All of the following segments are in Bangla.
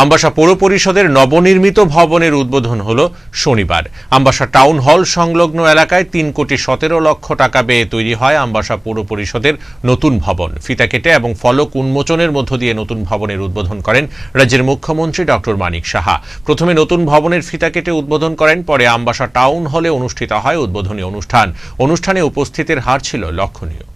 আমবাসা পৌর পরিষদের নবনির্মিত ভবনের উদ্বোধন হল শনিবার। আমবাসা টাউন হল সংলগ্ন এলাকায় তিন কোটি সতেরো লক্ষ টাকা ব্যয়ে তৈরি হয় আমবাসা পৌর পরিষদের নতুন ভবন। ফিতা কেটে এবং ফলক উন্মোচনের মধ্য দিয়ে নতুন ভবনের উদ্বোধন করেন রাজ্যের মুখ্যমন্ত্রী ডক্টর মানিক সাহা। প্রথমে নতুন ভবনের ফিতা কেটে উদ্বোধন করেন, পরে আমবাসা টাউন হলে অনুষ্ঠিত হয় উদ্বোধনী অনুষ্ঠান। অনুষ্ঠানে উপস্থিতের হার ছিল লক্ষণীয়।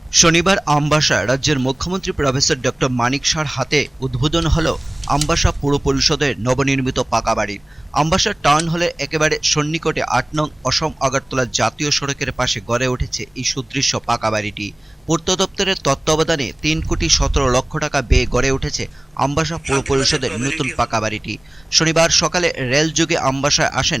শনিবার আমবাসা রাজ্যের মুখ্যমন্ত্রী প্রফেসর ডক্টর মানিক সার হাতে উদ্বোধন হল আমবাসা পুর পরিষদের নবনির্মিত পাকা বাড়ির আমবাসা টাউন হলে একেবারে সন্নিকটে আট নং অসম আগরতলা জাতীয় সড়কের পাশে গড়ে উঠেছে এই সুদৃশ্য পাকা বাড়িটি। পূর্ত দপ্তরের তত্ত্বাবধানে তিন কোটি সতেরো লক্ষ টাকা ব্যয়ে গড়ে উঠেছে আমবাসা পুর পরিষদের নতুন পাকা বাড়িটি। শনিবার সকালে রেল যুগে আমবাসায় আসেন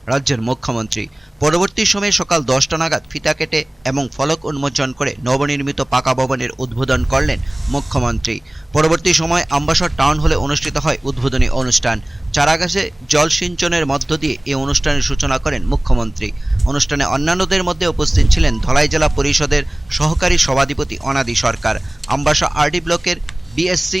রাজ্যের মুখ্যমন্ত্রী। পরবর্তী সময়ে সকাল দশটা নাগাদ ফিতা কেটে এবং ফলক উন্মোচন করে নবনির্মিত পাকা ভবনের উদ্বোধন করলেন মুখ্যমন্ত্রী। পরবর্তী সময় আমবাসা টাউন হলে অনুষ্ঠিত হয় উদ্বোধনী অনুষ্ঠান। চারাগাছে জল সিঞ্চনের মধ্য দিয়ে এই অনুষ্ঠানের সূচনা করেন মুখ্যমন্ত্রী। অনুষ্ঠানে অন্যান্যদের মধ্যে উপস্থিত ছিলেন ধলাই জেলা পরিষদের সহকারী সভাধিপতি অনাদি সরকার, আমবাসা আরডি ব্লকের বিএসসি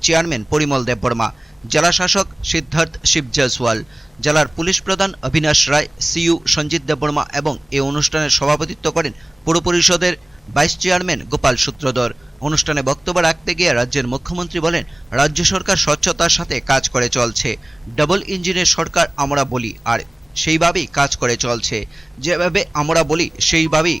চেয়ারম্যান পরিমল দেববর্মা জেলা শাসক সিদ্ধার্থ শিব জয়সওয়াল, জেলার পুলিশ প্রধান অবিনাশ রায়, সিইউ সঞ্জিত দেববর্মা এবং এই অনুষ্ঠানে সভাপতিত্ব করেন পৌর পরিষদের ভাইস চেয়ারম্যান গোপাল সূত্রধর। অনুষ্ঠানে বক্তব্য রাখতে গিয়ে রাজ্যের মুখ্যমন্ত্রী বলেন, রাজ্য সরকার স্বচ্ছতার সাথে কাজ করে চলছে। ডাবল ইঞ্জিনের সরকার আমরা বলি, আর সেইভাবেই কাজ করে চলছে। যেভাবে আমরা বলি, সেইভাবেই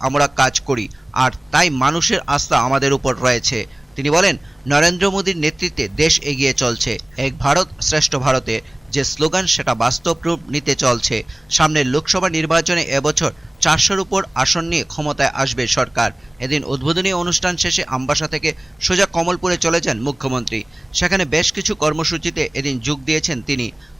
আমরা কাজ করি, আর তাই মানুষের আস্থা আমাদের উপর রয়েছে। তিনি বলেন, নরেন্দ্র মোদীর নেতৃত্বে দেশ এগিয়ে চলছে। এক ভারত শ্রেষ্ঠ ভারতে। যে স্লোগান, সেটা বাস্তব রূপ নিতে চলছে। সামনের লোকসভা নির্বাচনে এবছর চারশোর উপর আসন নিয়ে ক্ষমতায় আসবে সরকার। এদিন উদ্বোধনী অনুষ্ঠান শেষে আমবাসা থেকে সোজা কমলপুরে চলে যান মুখ্যমন্ত্রী। সেখানে বেশ কিছু কর্মসূচিতে এদিন যোগ দিয়েছেন তিনি।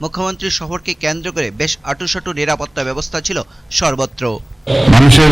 মুখ্যমন্ত্রীর সফরকে কেন্দ্র করে বেশ আটুসাটু নিরাপত্তা ব্যবস্থা ছিল সর্বত্র। মানুষের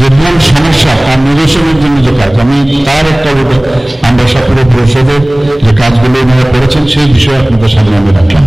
যে মূল সমস্যা, তার নিরসনের জন্য যে কাজ, আমি তার একটা পরিষদের যে কাজগুলো ওনারা করেছেন, সেই বিষয়ে আপনাদের সামনে আমি রাখলাম।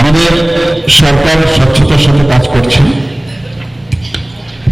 আমাদের সরকার স্বচ্ছতার সাথে কাজ করছে।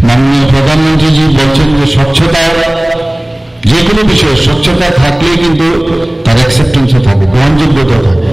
মাননীয় প্রধানমন্ত্রীজি বলছেন যে স্বচ্ছতা যে কোনো বিষয়ে, স্বচ্ছতা থাকলেই কিন্তু তার অ্যাকসেপ্টেন্সও থাকে গ্রহণযোগ্যতা থাকে।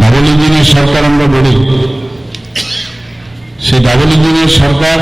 ডাবল ইঞ্জিনের সরকার আমরা বলি। সেই ডাবল ইঞ্জিনের সরকার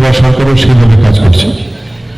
ত্রিপুরা সরকারও সেইভাবে কাজ করছে।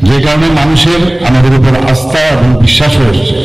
যে কারণে মানুষের আমাদের উপর আস্থা এবং বিশ্বাস হয়েছে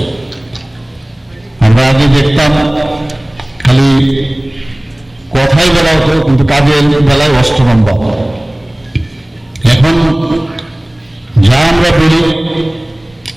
আমরা আগে দেখতাম, খালি কথাই বলা হতো, কিন্তু কাজের বেলায় অষ্টমম্বা এখন যা আমরা বলি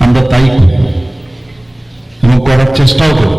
আমরা তাই করি। এবং করার চেষ্টাও করি।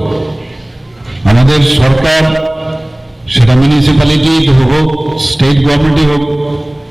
আমাদের সরকার, সেটা মিউনিসিপ্যালিটি হোক স্টেট গভর্নমেন্টই হোক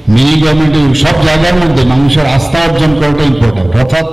মিনি গভর্নমেন্টই হোক সব জায়গার মধ্যে মানুষের আস্থা অর্জন করাটা ইম্পর্টেন্ট অর্থাৎ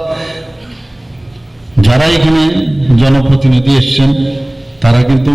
যারা এখানে জনপ্রতিনিধি এসছেন, তারা কিন্তু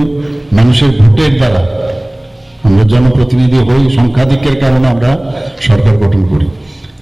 মানুষের ভোটের দ্বারা আমরা জনপ্রতিনিধি হই সংখ্যাধিক্যের কারণে আমরা সরকার গঠন করি।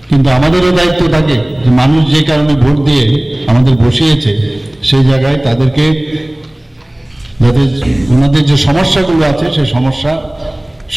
কিন্তু আমাদেরও দায়িত্ব থাকে যে মানুষ যে কারণে ভোট দিয়ে আমাদের বসিয়েছে, সেই জায়গায় তাদেরকে যাতে ওনাদের যে সমস্যাগুলো আছে, সেই সমস্যা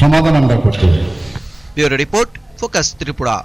সমাধান আমরা করতে পারি। রিপোর্ট। ফোকাস ত্রিপুরা